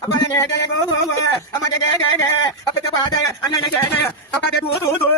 அண்ணனை கோ கோ கோ அண்ணனை தூ தூ தூ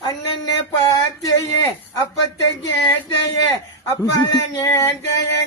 அண்ணனை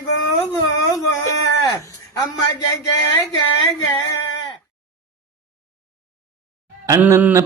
கோ கோ கோ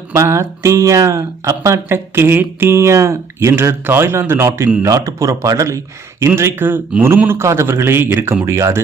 பாத்தியா அப்பாட்ட கேட்டியா என்ற தாய்லாந்து நாட்டின் நாட்டுப்புற பாடலை இன்றைக்கு முணுமுணுக்காதவர்களே இருக்க முடியாது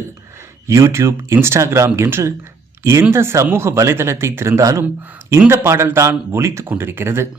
யூடியூப் இன்ஸ்டாகிராம் என்று எந்த சமூக வலைதளத்தை திறந்தாலும் இந்த பாடல்தான் ஒலித்துக் கொண்டிருக்கிறது.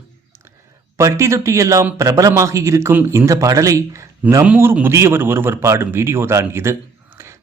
பட்டி தொட்டியெல்லாம் பிரபலமாக இருக்கும் இந்த பாடலை நம்மூர் முதியவர் ஒருவர் பாடும் வீடியோதான் இது.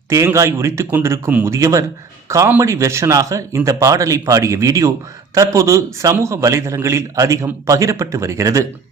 தேங்காய் உரித்து கொண்டிருக்கும் முதியவர் காமெடி வெர்ஷனாக இந்த பாடலை பாடிய வீடியோ தற்போது சமூக வலைதளங்களில் அதிகம் பகிரப்பட்டு வருகிறது.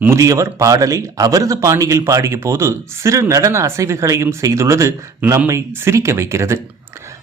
முதியவர் பாடலை அவரது பாணியில் பாடிய போது சிறு நடன அசைவுகளையும் செய்துள்ளது நம்மை சிரிக்க வைக்கிறது.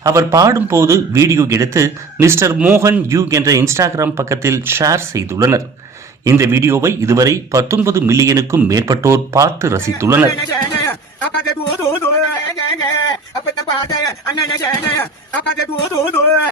அவர் பாடும்போது வீடியோ எடுத்து மிஸ்டர் மோகன் யூ என்ற இன்ஸ்டாகிராம் பக்கத்தில் ஷேர் செய்துள்ளனர். இந்த வீடியோவை இதுவரை பத்தொன்பது மில்லியனுக்கும் மேற்பட்டோர் பார்த்து ரசித்துள்ளனர். அப்பத்தை